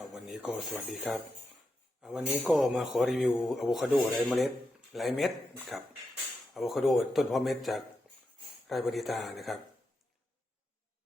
ครับวันนี้ก็สวัสดีครับ วันนี้ก็มาขอรีวิวอะโวคาโดไร้เมล็ดไร้เม็ดครับอะโวคาโดต้นพาะเม็ดจากไร่บริตานะครับ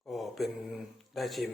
ก็เป็นได้ชิม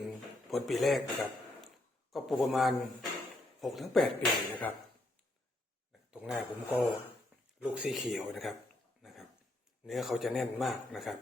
ผลปีแรกนะครับ ก็ปลูกประมาณหกถึงแปดปีนะครับ ตรงหน้าผมก็ลูกสีเขียวนะครับนะครับ เนื้อเขาจะแน่นมากนะครับ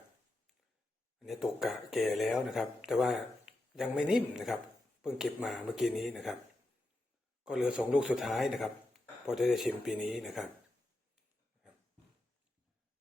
อันนี้ตกกะแก่แล้วนะครับ แต่ว่ายังไม่นิ่มนะครับ พิ่งเก็บมาเมื่อกี้นี้นะครับ ก็เหลือสองลูกสุดท้ายนะครับ พอจะได้ชิมปีนี้นะครับ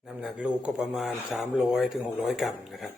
น้ำหนักลูกก็ประมาณสามร้อยถึงหกร้อยกรัมนะครับ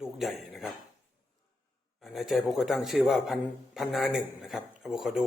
ลูกใหญ่นะครับในใจผมก็ตั้งชื่อว่าพันพันนาหนึ่งนะครับอะโวคาโด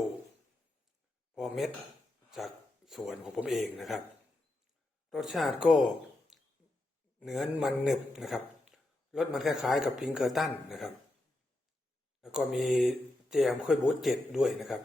พอเม็ดจากสวนของผมเองนะครับ รสชาติก็เนื้อมันหนึบนะครับรสมันคล้ายๆกับพิงเกอร์ตันนะครับ แล้วก็มีเจมค่อยบูทเจ็ดด้วยนะครับ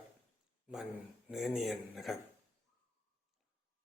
มันเนื้อเนียนนะครับ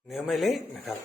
เนื้อไม่เละนะครับ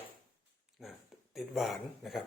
นะติดหวานนะครับ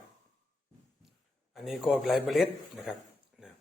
อันนี้ก็ไรเมล็ดนะครับนะ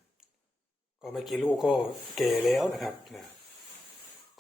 ก็ไม่กี่ลูกก็เก่แล้วนะครับนะ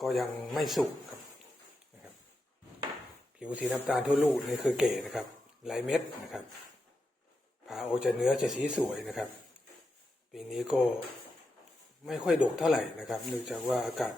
ก็ยังไม่สุกครับนะครับผิวสีน้ำตาลทั่วลูกนี่คือเก๋นะครับไร้เม็ดนะครับผ่าโอจะเนื้อจะสีสวยนะครับ ปีนี้ก็ ไม่ค่อยดกเท่าไหร่นะครับเนื่องจากว่าอากาศ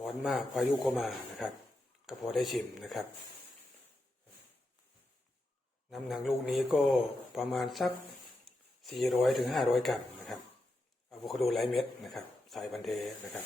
ร้อนมากพายุก็มานะครับ ก็พอได้ชิมนะครับ น้ำหนักลูกนี้ก็ประมาณสัก 400ถึง500 กรัมนะครับอะโวคาโดไร้เม็ดนะครับ สายพันเทนะครับ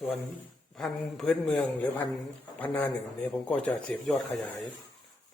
ส่วนพันธุ์พื้นเมืองหรือพันธุ์พันนาหนึ่งนี้ผมก็จะเสียบยอดขยาย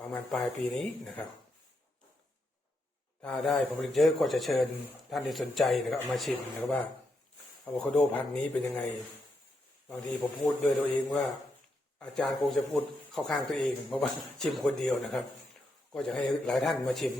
ประมาณปลายปีนี้นะครับ ถ้าได้ผลผลิตเยอะก็จะเชิญท่านที่สนใจนะครับมาชิมนะครับว่าอะโวคาโดพันธุ์นี้เป็นยังไง บางทีผมพูดด้วยตัวเองว่า อาจารย์คงจะพูดเข้าข้างตัวเอง เพราะว่าชิมคนเดียวนะครับ ก็จะให้หลายท่านมาชิม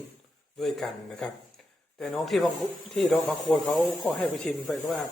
ด้วยกันนะครับ แต่น้องที่บางที่เราบางคนเขาก็ให้ไปชิมไปว่า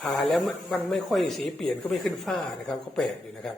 ผ่าแล้วมันไม่ค่อยสีเปลี่ยนก็ไม่ขึ้นฝ้านะครับ ก็แปลกอยู่นะครับ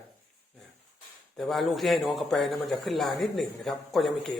แต่ว่าลูกที่ให้น้องเขาไปนะมันจะขึ้นลานิดหนึ่งนะครับ ก็ยังไม่เก่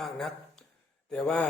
มากนัก แต่ว่า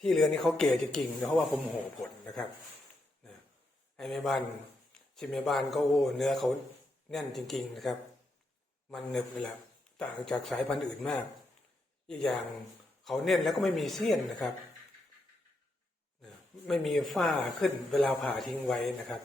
ที่เรือนี้เขาเก่จริงๆเพราะว่าผมโหผลนะครับนะให้แม่บ้านชิมแม่บ้านก็โอ้เนื้อเขาแน่นจริง ๆนะครับ มันหนึบเลยแหละต่างจากสายพันธุ์อื่นมาก อีกอย่างเขาแน่นแล้วก็ไม่มีเสี้ยนนะครับไม่มีฝ้าขึ้นเวลาผ่าทิ้งไว้นะครับ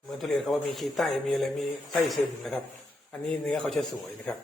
เหมือนทุเรียนเขาว่ามีขี้ใต้มีอะไรมีไส้ซึมนะครับ อันนี้เนื้อเขาจะสวยนะครับ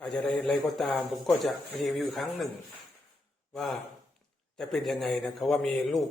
อาจจะอะไรก็ตามผมก็จะรีวิวอีกครั้งหนึ่ง ว่าจะเป็นยังไงนะเขาว่ามีลูก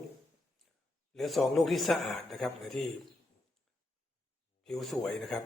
เหลือสองลูกที่สะอาดนะครับหรือที่ผิวสวยนะครับ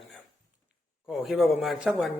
ก็คิดว่าประมาณสักวัน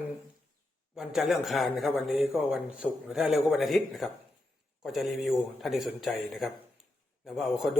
วันจันทร์เรื่องคารนะครับ วันนี้ก็วันศุกร์หรือถ้าเร็วก็วันอาทิตย์นะครับ ก็จะรีวิวท่านที่สนใจนะครับนะว่าอะโวคาโด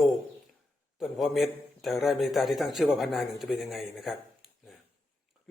ต้นพาะเม็ดจากไร่เมตาที่ตั้งชื่อว่าพันนาหนึ่งจะเป็นยังไงนะครับนะ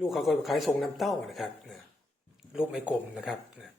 ลูกเขาก็คล้ายทรงน้ำเต้านะครับนะลูกไม่กลมนะครับนะ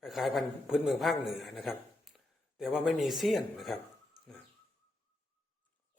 คล้ายๆพันธุ์พื้นเมืองภาคเหนือนะครับ แต่ว่าไม่มีเสี้ยนนะครับ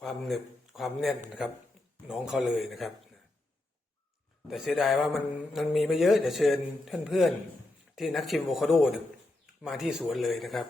ความหนึบความแน่นนะครับน้องเขาเลยนะครับ แต่เสียดายว่ามันมันมีไม่เยอะจะเชิญเพื่อนๆที่นักชิมโวคาโดมาที่สวนเลยนะครับ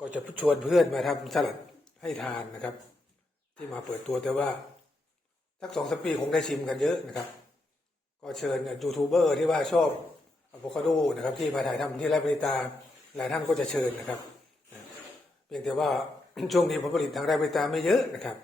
ก็จะชวนเพื่อนมาทำสลัดให้ทานนะครับ ที่มาเปิดตัวแต่ว่าสักสองสปีคงได้ชิมกันเยอะนะครับ ก็เชิญยูทูบเบอร์ที่ว่าชอบ อะโวคาโดนะครับที่มาถ่ายทำที่ไร่บริตาหลายท่านก็จะเชิญนะครับเพียงแต่ว่าช่วงนี้ผลผลิตทางไร่บริตาไม่เยอะนะครับ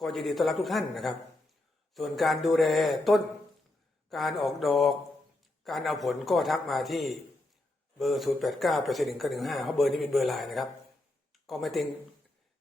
ก็ยินดีต้อนรับทุกท่านนะครับ ส่วนการดูแลต้นการออกดอก การเอาผลก็ทักมาที่เบอร์ 0 8 9 8 1 9 1 5เพราะเบอร์นี้เป็นเบอร์ไลน์นะครับ ก็ไม่ต็ง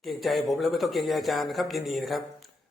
เกรงใจผมแล้วไม่ต้องเกรงใจอาจารย์นะครับ ยินดีนะครับ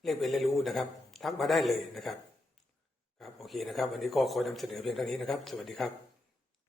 เรียกเป็นเรียนรู้นะครับ ทักมาได้เลยนะครับ ครับโอเคนะครับ วันนี้ก็ขอนำเสนอเพียงเท่านี้นะครับ สวัสดีครับ